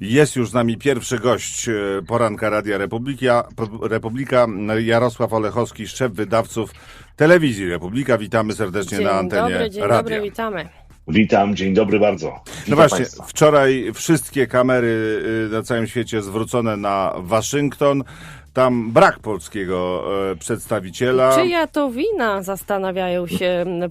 Jest już z nami pierwszy gość e, poranka Radia Republika, Republika Jarosław Olechowski, szef wydawców Telewizji Republika. Witamy serdecznie dzień na antenie dobry, dzień radia. dobry, witamy. Witam, dzień dobry bardzo. Witam No właśnie, Państwa. wczoraj wszystkie kamery y, na całym świecie zwrócone na Waszyngton. Tam brak polskiego e, przedstawiciela. Czyja to wina, zastanawiają się m,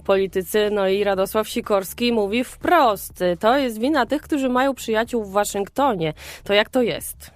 politycy. No i Radosław Sikorski mówi wprost, to jest wina tych, którzy mają przyjaciół w Waszyngtonie. To jak to jest?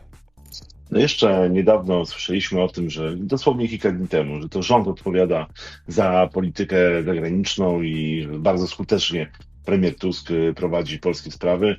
No jeszcze niedawno słyszeliśmy o tym, że dosłownie kilka dni temu, że to rząd odpowiada za politykę zagraniczną i bardzo skutecznie premier Tusk y, prowadzi polskie sprawy.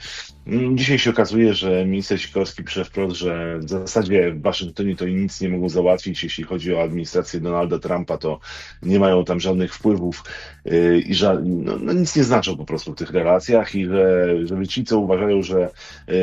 Mm, Dzisiaj się okazuje, że minister Sikorski pisze wprost, że w zasadzie w Waszyngtonie to nic nie mogą załatwić, jeśli chodzi o administrację Donalda Trumpa, to nie mają tam żadnych wpływów y, i ża- no, no nic nie znaczą po prostu w tych relacjach i że, żeby ci, co uważają, że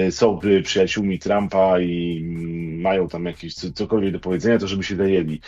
y, są przyjaciółmi Trumpa i mm, mają tam jakieś co- cokolwiek do powiedzenia, to żeby się zajęli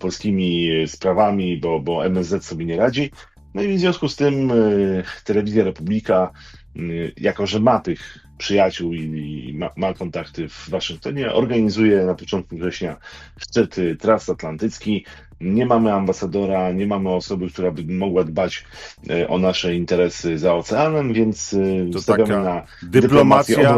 polskimi sprawami, bo, bo MSZ sobie nie radzi. No i w związku z tym y, Telewizja Republika, y, jako że ma tych przyjaciół i, i ma, ma kontakty w Waszyngtonie, organizuje na początku września szczyt transatlantycki. Nie mamy ambasadora, nie mamy osoby, która by mogła dbać y, o nasze interesy za oceanem, więc y, To stawiamy taka na Dyplomacja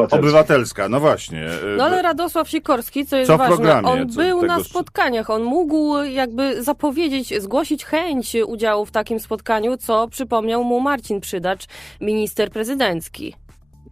obywatelska. No właśnie. e, No ale Radosław Sikorski, co jest Co w ważne, programie? on był na spotkaniach, on mógł jakby zapowiedzieć, zgłosić chęć udziału w takim spotkaniu, co przypomniał mu Marcin Przydacz, minister prezydencki.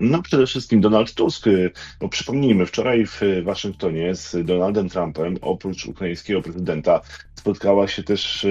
No przede wszystkim Donald Tusk, y, bo przypomnijmy, wczoraj w Waszyngtonie z Donaldem Trumpem, oprócz ukraińskiego prezydenta, spotkała się też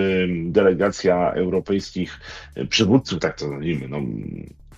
delegacja europejskich y, przywódców, tak to nazwijmy, no,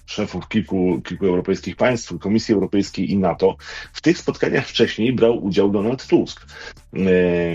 szefów kilku, kilku europejskich państw, Komisji Europejskiej i NATO. W tych spotkaniach wcześniej brał udział Donald Tusk. Y,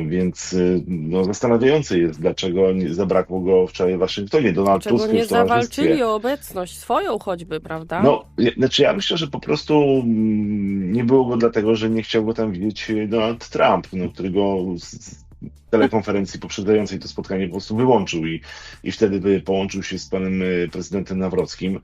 Więc y, no, zastanawiające jest, dlaczego nie zabrakło go wczoraj w Waszyngtonie. Donald Czego Tusk nie towarzystwie- zawalczyli o obecność swoją choćby, prawda? no, ja- znaczy ja myślę, że po prostu mm, nie było go dlatego, że nie chciał go tam widzieć e, Donald Trump, no, który go z z telekonferencji poprzedzającej to spotkanie po prostu wyłączył i, i wtedy by połączył się z panem e, prezydentem Nawrockim.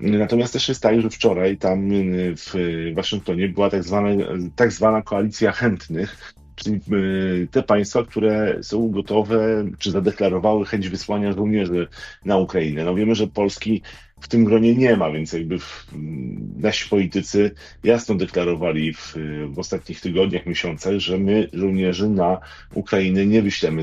Natomiast też jest tak, że wczoraj tam e, w Waszyngtonie była tak zwana, tak zwana koalicja chętnych, czyli e, te państwa, które są gotowe, czy zadeklarowały chęć wysłania żołnierzy na Ukrainę. No wiemy, że Polski w tym gronie nie ma, więc jakby w, m, nasi politycy jasno deklarowali w, w ostatnich tygodniach, miesiącach, że my żołnierzy na Ukrainę nie wyślemy.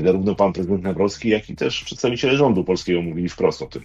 Zarówno pan prezydent Nawrocki, jak i też przedstawiciele rządu polskiego mówili wprost o tym.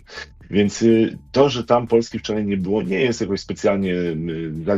Więc y, to, że tam Polski wczoraj nie było, nie jest jakoś specjalnie y, za-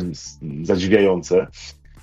zadziwiające.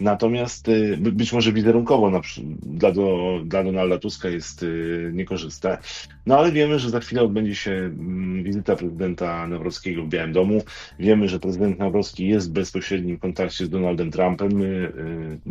Natomiast y, by- być może wizerunkowo na, dla, do, dla Donalda Tuska jest y, niekorzystne. No ale wiemy, że za chwilę odbędzie się mm, wizyta prezydenta Nawrockiego w Białym Domu. Wiemy, że prezydent Nawrocki jest w bezpośrednim kontakcie z Donaldem Trumpem, y,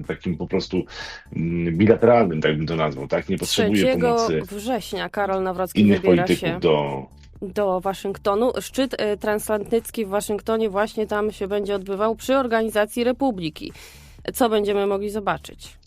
takim po prostu mm, bilateralnym, tak bym to nazwał, tak? Nie 3 potrzebuje pomocy września Karol Nawrocki innych wybiera polityków się do, do Waszyngtonu. Szczyt transatlantycki w Waszyngtonie właśnie tam się będzie odbywał przy organizacji Republiki. Co będziemy mogli zobaczyć?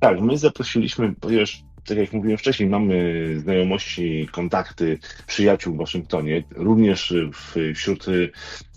Tak, my zaprosiliśmy, ponieważ tak jak mówiłem wcześniej, mamy znajomości, kontakty, przyjaciół w Waszyngtonie, również wśród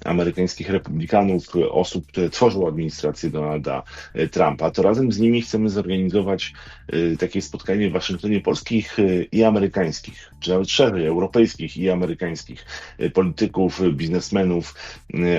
amerykańskich republikanów, osób, które tworzą administrację Donalda y, Trumpa, to razem z nimi chcemy zorganizować y, takie spotkanie w Waszyngtonie polskich y, i amerykańskich, czy nawet szerzej, europejskich i amerykańskich polityków, biznesmenów,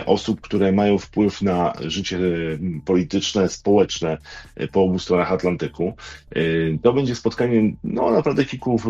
osób, które mają wpływ na życie polityczne, społeczne po obu stronach Atlantyku. To będzie spotkanie no, naprawdę kilku,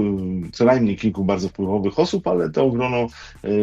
co najmniej kilku bardzo wpływowych osób, ale to grono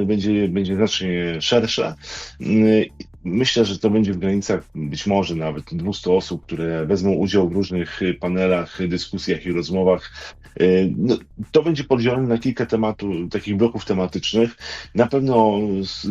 będzie, będzie znacznie szersze. Y, Myślę, że to będzie w granicach być może nawet 200 osób, które wezmą udział w różnych y, panelach, dyskusjach i rozmowach. Y, No, to będzie podzielone na kilka tematów, takich bloków tematycznych. Na pewno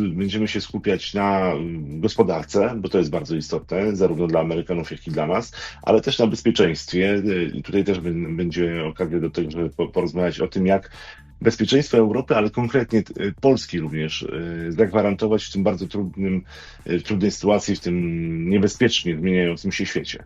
będziemy się skupiać na y, gospodarce, bo to jest bardzo istotne, zarówno dla Amerykanów, jak i dla nas, ale też na bezpieczeństwie. Y, tutaj też bę- będzie okazja do tego, żeby po- porozmawiać o tym, jak bezpieczeństwo Europy, ale konkretnie y, Polski również y, zagwarantować w tym bardzo trudnym, w trudnej sytuacji, w tym niebezpiecznie zmieniającym się świecie.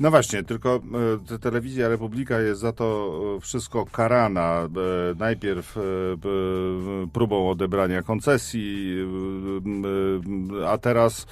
No właśnie, tylko e, te- telewizja Republika jest za to e, wszystko karana. E, Najpierw e, próbą odebrania koncesji, e, e, a teraz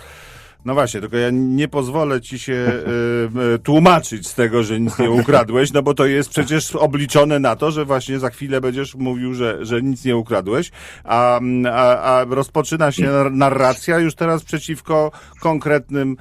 No właśnie, tylko ja nie pozwolę ci się y, y, tłumaczyć z tego, że nic nie ukradłeś, no bo to jest przecież obliczone na to, że właśnie za chwilę będziesz mówił, że, że nic nie ukradłeś, a, a, a rozpoczyna się narracja już teraz przeciwko konkretnym,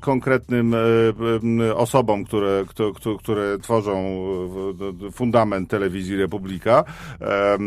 konkretnym em, osobom, które, które, które tworzą e, fundament telewizji Republika. E,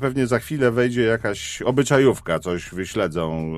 Pewnie za chwilę wejdzie jakaś obyczajówka, coś wyśledzą,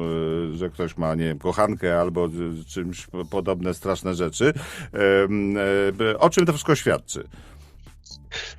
e, że ktoś ma, nie wiem, kochankę albo czymś podobne straszne rzeczy. E, O czym to wszystko świadczy?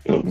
No,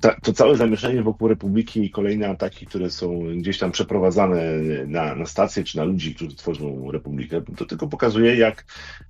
ta, to całe zamieszanie wokół Republiki i kolejne ataki, które są gdzieś tam przeprowadzane na, na stacje czy na ludzi, którzy tworzą Republikę, to tylko pokazuje, jak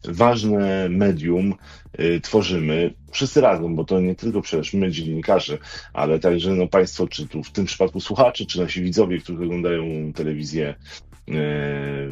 ważne medium y, tworzymy wszyscy razem, bo to nie tylko przecież my, dziennikarze, ale także no, Państwo, czy tu w tym przypadku słuchacze, czy nasi widzowie, którzy oglądają telewizję y,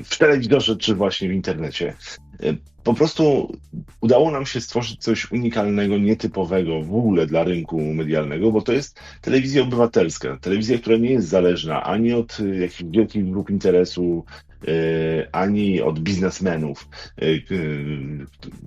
w telewizorze, czy właśnie w internecie. Y, Po prostu udało nam się stworzyć coś unikalnego, nietypowego w ogóle dla rynku medialnego, bo to jest telewizja obywatelska. Telewizja, która nie jest zależna ani od y, jakichś wielkich grup interesu, y, ani od biznesmenów,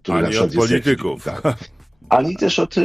Ani od polityków. tak, ani też od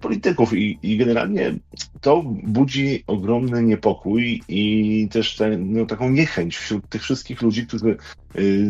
polityków. I, I generalnie to budzi ogromny niepokój i też te, no, taką niechęć wśród tych wszystkich ludzi, którzy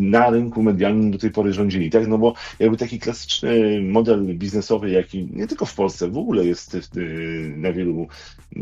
na rynku medialnym do tej pory rządzili. Tak? No bo jakby taki klasyczny model biznesowy, jaki nie tylko w Polsce, w ogóle jest y, na wielu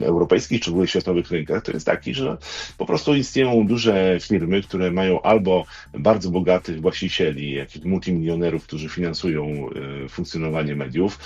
europejskich czy w ogóle światowych rynkach, to jest taki, że po prostu istnieją duże firmy, które mają albo bardzo bogatych właścicieli, jakichś multimilionerów, którzy finansują y, funkcjonowanie mediów,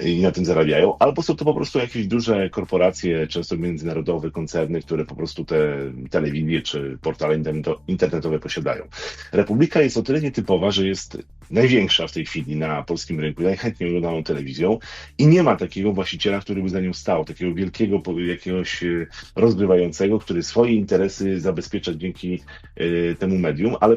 i na tym zarabiają, albo są to po prostu jakieś duże korporacje, często międzynarodowe, koncerny, które po prostu te telewizje czy portale interneto- internetowe posiadają. Republika jest o tyle nietypowa, że jest największa w tej chwili na polskim rynku, najchętniej oglądaną telewizją i nie ma takiego właściciela, który by za nią stał, takiego wielkiego jakiegoś e, rozgrywającego, który swoje interesy zabezpiecza dzięki e, temu medium, ale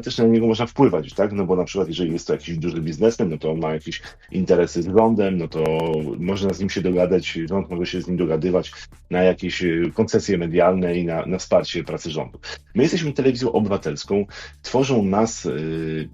też na niego można wpływać, tak? No bo na przykład jeżeli jest to jakiś duży biznesmen, no to on ma jakieś interesy z rządem, no to można z nim się dogadać, rząd może się z nim dogadywać na jakieś e, koncesje medialne i na, na wsparcie pracy rządu. My jesteśmy telewizją obywatelską, tworzą nas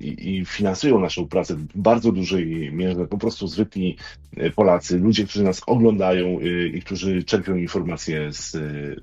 i finansują naszą pracę w bardzo dużej mierze po prostu zwykli y, Polacy, ludzie, którzy nas oglądają y, i którzy czerpią informacje z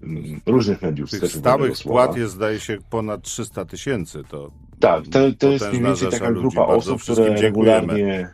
m, różnych mediów. Tych stałych spłat jest, zdaje się, ponad 300 tysięcy. To Tak, to, to jest mniej więcej taka grupa osób, które regularnie,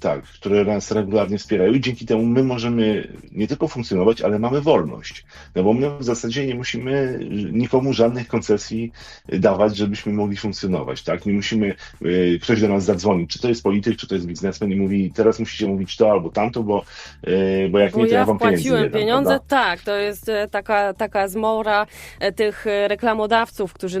tak, które nas regularnie wspierają i dzięki temu my możemy nie tylko funkcjonować, ale mamy wolność. No bo my w zasadzie nie musimy nikomu żadnych koncesji dawać, żebyśmy mogli funkcjonować, tak? Nie musimy, y, ktoś do nas zadzwonić, czy to jest polityk, czy to jest biznesmen i mówi, teraz musicie mówić to albo tamto, bo, y, bo jak Bo nie, to ja ja wam pieniędzy nie dam, pieniądze, prawda? tak, to jest e, taka, taka zmora e, tych e, reklamodawców, którzy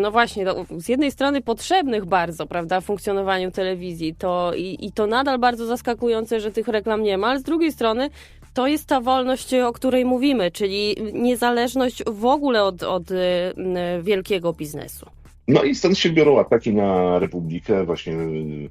no właśnie, no, z jednej strony potrzebnych bardzo, prawda, funkcjonowaniu telewizji, to i, i to nadal bardzo zaskakujące, że tych reklam nie ma, ale z drugiej strony to jest ta wolność, o której mówimy, czyli niezależność w ogóle od, od e, m, wielkiego biznesu. No i stąd się biorą ataki na Republikę, właśnie y,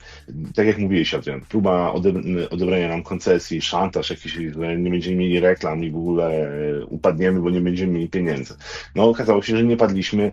tak jak mówiłeś, Adrian, próba ode- odebrania nam koncesji, szantaż jakiś, że nie będziemy mieli reklam i w ogóle y, upadniemy, bo nie będziemy mieli pieniędzy. No okazało się, że nie padliśmy.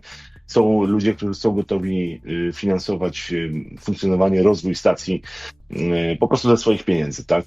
Są ludzie, którzy są gotowi y, finansować y, funkcjonowanie, rozwój stacji y, po prostu ze swoich pieniędzy, tak?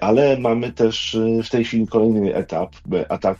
Ale mamy też w tej chwili kolejny etap, atak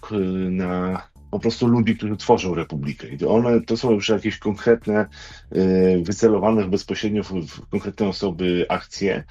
na po prostu ludzi, którzy tworzą republikę. I one to są już jakieś konkretne, wycelowane bezpośrednio w, w konkretne osoby akcje.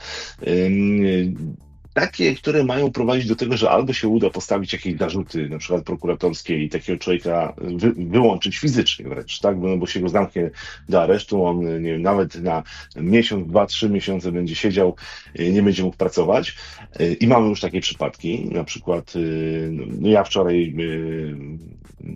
Takie, które mają prowadzić do tego, że albo się uda postawić jakieś zarzuty, na przykład prokuratorskie i takiego człowieka wy, wyłączyć fizycznie wręcz, tak? Bo, no, bo się go zamknie do aresztu, on nie wiem, nawet na miesiąc, dwa, trzy miesiące będzie siedział, y, nie będzie mógł pracować. Y, I mamy już takie przypadki. Na przykład y, no, ja wczoraj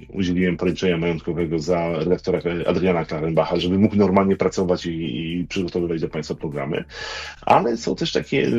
udzieliłem poręczenia majątkowego za redaktora Adriana Klarenbacha, żeby mógł normalnie pracować i, i przygotowywać do Państwa programy. Ale są też takie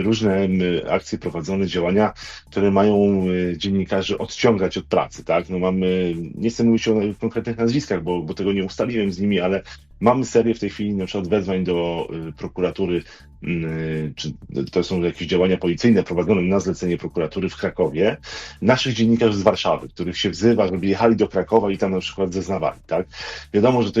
różne akcje prowadzone, działania, które mają dziennikarzy odciągać od pracy. Tak? No mamy, nie chcę mówić o konkretnych nazwiskach, bo, bo tego nie ustaliłem z nimi, ale Mamy serię w tej chwili na przykład wezwań do y, prokuratury, y, czy to są jakieś działania policyjne prowadzone na zlecenie prokuratury w Krakowie, naszych dziennikarzy z Warszawy, których się wzywa, żeby jechali do Krakowa i tam na przykład zeznawali, tak? Wiadomo, że to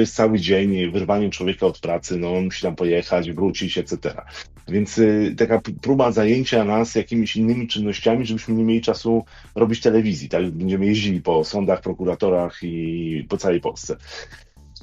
jest cały dzień wyrwanie człowieka od pracy, no on musi tam pojechać, wrócić, etc. Więc y, taka próba zajęcia nas jakimiś innymi czynnościami, żebyśmy nie mieli czasu robić telewizji, tak? Będziemy jeździli po sądach, prokuratorach i po całej Polsce.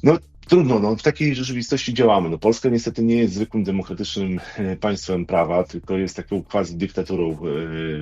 No trudno, no, w takiej rzeczywistości działamy. No, Polska niestety nie jest zwykłym demokratycznym e, państwem prawa, tylko jest taką quasi dyktaturą, e,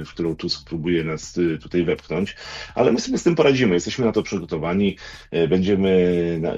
w którą tu próbuje nas e, tutaj wepchnąć, ale my sobie z tym poradzimy, jesteśmy na to przygotowani, będziemy, na-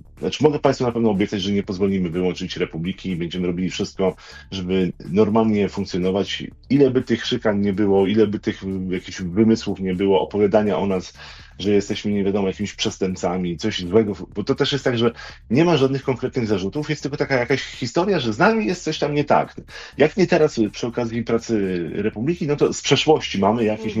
znaczy mogę Państwu na pewno obiecać, że nie pozwolimy wyłączyć Republiki i będziemy robili wszystko, żeby normalnie funkcjonować, ile by tych szykan nie było, ile by tych jakichś wymysłów nie było, opowiadania o nas, że jesteśmy nie wiadomo jakimiś przestępcami, coś złego, bo to też jest tak, że nie ma żadnych konkretnych zarzutów, jest tylko taka jakaś historia, że z nami jest coś tam nie tak. Jak nie teraz przy okazji pracy Republiki, no to z przeszłości mamy jakieś Mhm.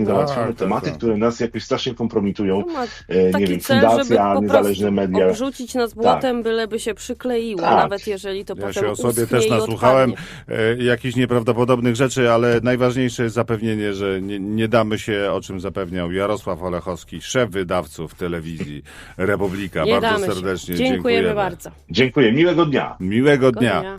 niezałatwione Tak, tak, tematy, tak. które nas jakoś strasznie kompromitują. Ma E, taki nie wiem, cel, żeby fundacja, po niezależne prostu media. obrzucić nas błotem, byleby się przykleiło, Tak. nawet jeżeli to Ja potem się o sobie też nasłuchałem e, jakichś nieprawdopodobnych rzeczy, ale najważniejsze jest zapewnienie, że nie, nie damy się, o czym zapewniał Jarosław Olechowski, szef wydawców telewizji Republika. Nie bardzo serdecznie Dziękujemy dziękujemy. bardzo. Dziękuję, miłego dnia. Miłego dnia. Dnia.